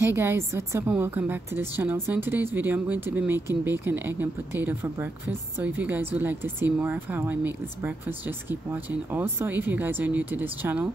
hey guys what's up and welcome back to this channel. So in today's video i'm going to be making bacon egg and potato for breakfast. So if you guys would like to see more of how i make this breakfast just keep watching. Also if you guys are new to this channel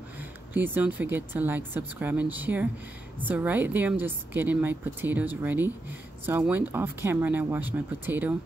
please don't forget to like subscribe and share. So right there i'm just getting my potatoes ready. So i went off camera and i washed my potato.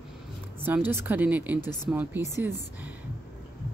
So i'm just cutting it into small pieces.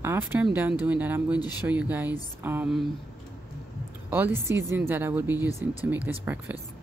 After i'm done doing that i'm going to show you guys um all the seasonings that I will be using to make this breakfast.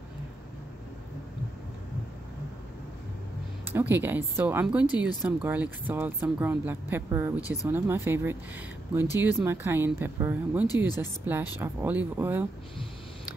Okay guys, so I'm going to use some garlic salt, some ground black pepper, which is one of my favorite. I'm going to use my cayenne pepper. I'm going to use a splash of olive oil.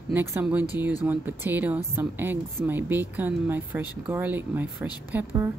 Next, I'm going to use one potato, some eggs, my bacon, my fresh garlic, my fresh pepper,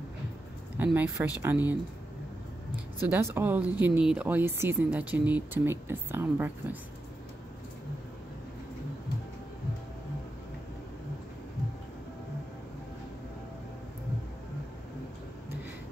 and my fresh onion. So that's all you need, all your seasoning that you need to make this um, breakfast.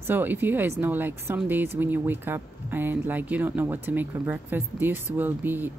So if you guys know like some days when you wake up and like you don't know what to make for breakfast this will be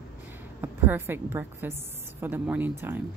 a perfect breakfast for the morning time.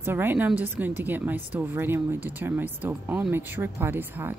So right now I'm just going to get my stove ready. I'm going to turn my stove on make sure pot is hot.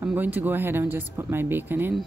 I'm going to go ahead and just put my bacon in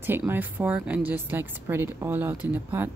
take my fork and just like spread it all out in the pot.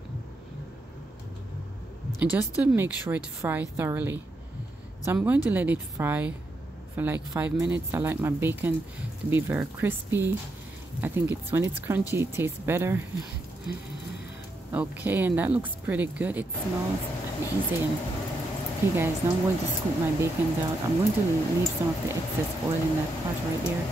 And just to make sure it fry thoroughly. So I'm going to let it fry for like five minutes. I like my bacon to be very crispy. I think it's when it's crunchy, it tastes better. okay, and that looks pretty good. It smells amazing. Okay guys, now I'm going to scoop my bacon out. I'm going to leave some of the excess oil in that pot right there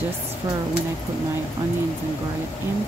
just for when I put my onions and garlic in.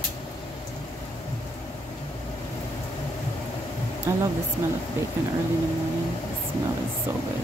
I love the smell of bacon early in the morning. The smell is so good.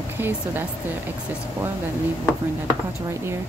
Okay so that's the excess oil that I leave over in that pot right there.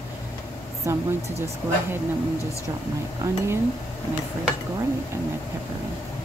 So I'm going to just go ahead and I'm going to just drop my onion my fresh garlic and my pepper in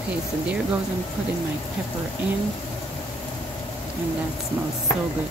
okay so there goes I'm putting my pepper in. And that smells so good.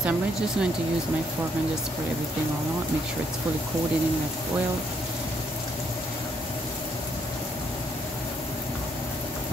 So I'm just going to use my fork and just spread everything all out make sure it's fully coated in that oil.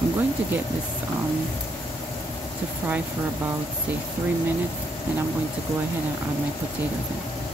I'm going to get this um, to fry for about say three minutes and I'm going to go ahead and add my potatoes in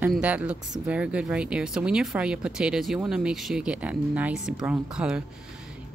and that looks very good right there. So when you fry your potatoes you want to make sure you get that nice brown color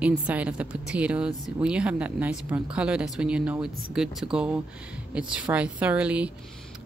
inside of the potatoes. When you have that nice brown color that's when you know it's good to go. It's fried thoroughly.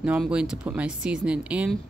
Now I'm going to put my seasoning in.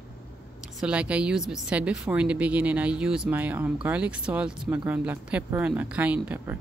So like I used said before in the beginning I use my um, garlic salt my ground black pepper and my cayenne pepper.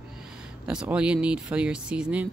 That's all you need for your seasoning.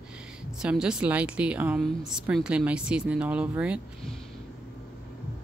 So I'm just lightly um, sprinkling my seasoning all over it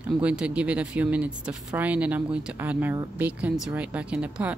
I'm going to give it a few minutes to fry and then I'm going to add my bacons right back in the pot.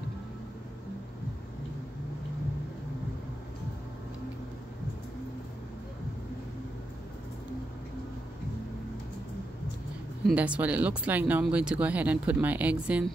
And that's what it looks like. Now I'm going to go ahead and put my eggs in.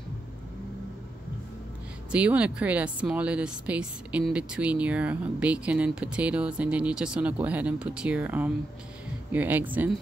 So you want to create a small little space in between your bacon and potatoes and then you just want to go ahead and put your um your eggs in.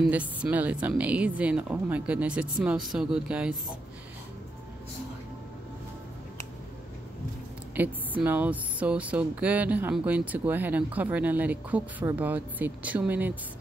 And the smell is amazing. Oh my goodness it smells so good guys. It smells so so good. I'm going to go ahead and cover it and let it cook for about say two minutes.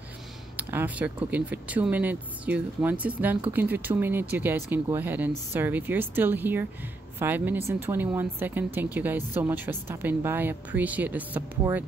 After cooking for two minutes you once it's done cooking for two minutes you guys can go ahead and serve. If you're still here five minutes and 21 seconds. Thank you guys so much for stopping by. Appreciate the support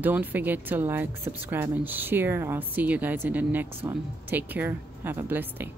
don't forget to like subscribe and share. I'll see you guys in the next one. Take care. Have a blessed day